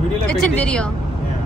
Video it's in video. Yeah.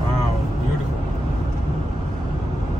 Wow, beautiful.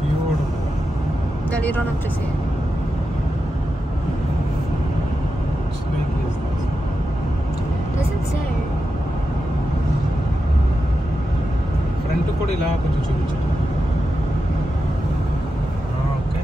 Beautiful. That you don't have to see it.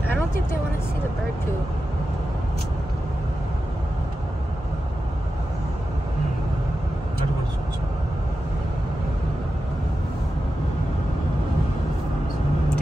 I don't think they want to see the bird poop.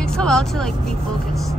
Takes a while to like be focused.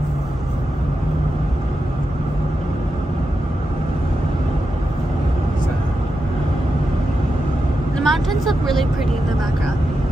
The mountains look really pretty in the background.